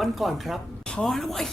วันก่อนครับ พอแล้วเว้ย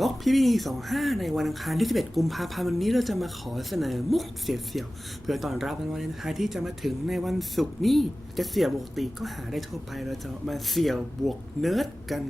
ล็อกพีพีสองห้าในวันอังคารที่ 11 กุมภาพันธ์วันนี้เราจะมาขอเสนอมุกเสียเสี่ยว เพื่อตอนรับวันวาเลนไทน์ที่จะมาถึงในวันศุกร์นี้ จะเสี่ยวบวกตีก็หาได้ทั่วไปเราจะมาเสี่ยวบวกเนิร์ดกัน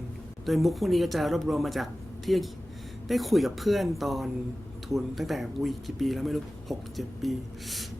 โดยมุกพวกนี้ก็จะรวบรวมมาจากที่ได้คุยกับเพื่อนตอนทุนตั้งแต่วุยกี่ปีแล้วไม่รู้หกเจ็ดปี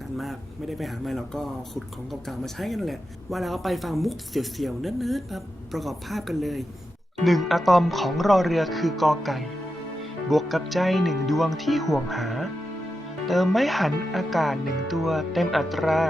นานมากไม่ได้ไปหาใหม่เราก็ขุดของเก่าๆมาใช้กันแหละ ว่าแล้วไปฟังมุกเสียวๆเนิร์ดๆมาประกอบภาพกันเลยหนึ่งอะตอมของรอเรือคือกอไก่ บวกกับใจหนึ่งดวงที่ห่วงหา เติมไม้หันอากาศหนึ่งตัวเต็มอัตรา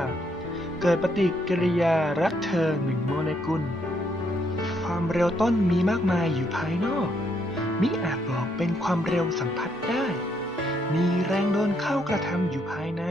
เกิดปฏิกิริยารักเธอหนึ่งโมเลกุล ความเร็วต้นมีมากมายอยู่ภายนอก มิอาจบอกเป็นความเร็วสัมผัสได้ มีแรงโดนเข้ากระทำอยู่ภายใน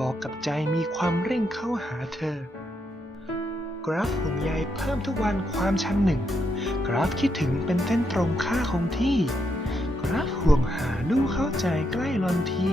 บอกกับใจมีความเร่งเข้าหาเธอ กราฟห่วงใยเพิ่มทุกวันความชันหนึ่ง กราฟคิดถึงเป็นเส้นตรงค่าคงที่ กราฟห่วงหาดูเข้าใจใกล้ลอนที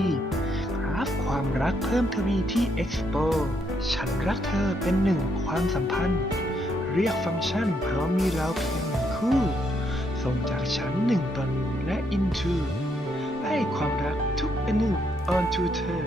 กราฟความรักเพิ่มทวีที่ expo ฉันรักเธอเป็นหนึ่งความสัมพันธ์ เรียกฟังก์ชันเพราะมีเราเพียงหนึ่งคู่ ส่งจากฉันหนึ่งต่อหนึ่งและ into ให้ความรักทุกอนุ onto เธอ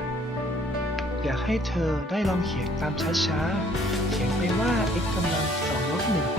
อยากให้เธอได้ลองเขียนตามช้าๆ เขียนไปว่า x กำลังสองลบหนึ่ง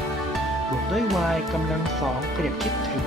บวกด้วย y กำลังสองเปรียบคิดถึง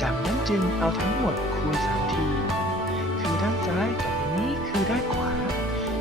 จากนั้นจึงเอาทั้งหมดคูณสามที คือด้านซ้ายต่อไปนี้คือด้านขวา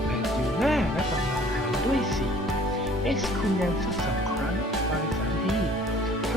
แบ่งอยู่หน้าและต่อมาหารด้วย 4 x คูณยังสักสอง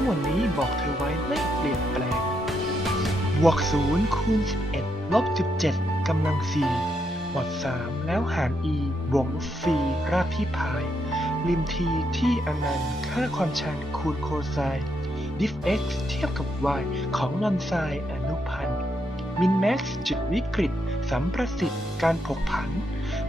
ทั้งหมดนี้บอกเธอไว้ไม่เปลี่ยนแปลง บวก0คูณ11ลบ17กำลัง4หมด3แล้วหาร e บวกลบ c รากที่พาย ริมทีที่อนันต์ค่าความชันคูณโคไซน์ diff x เทียบกับ y ของลอนไซน์อนุพันธ์ min max จุดวิกฤตสัมประสิทธิ์การผกผัน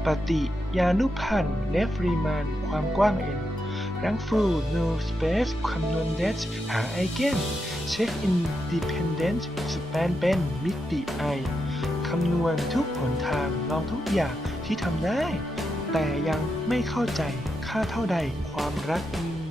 ปฏิยานุพันธ์และปริมาณความกว้าง n รังฟู no space คำนวณ det หาไอเกนเช็ค independent span เป็นมิติ i คำนวณทุกผลทางลองทุกอย่างที่ทำได้ แต่ยังไม่เข้าใจค่าเท่าใดความรักมี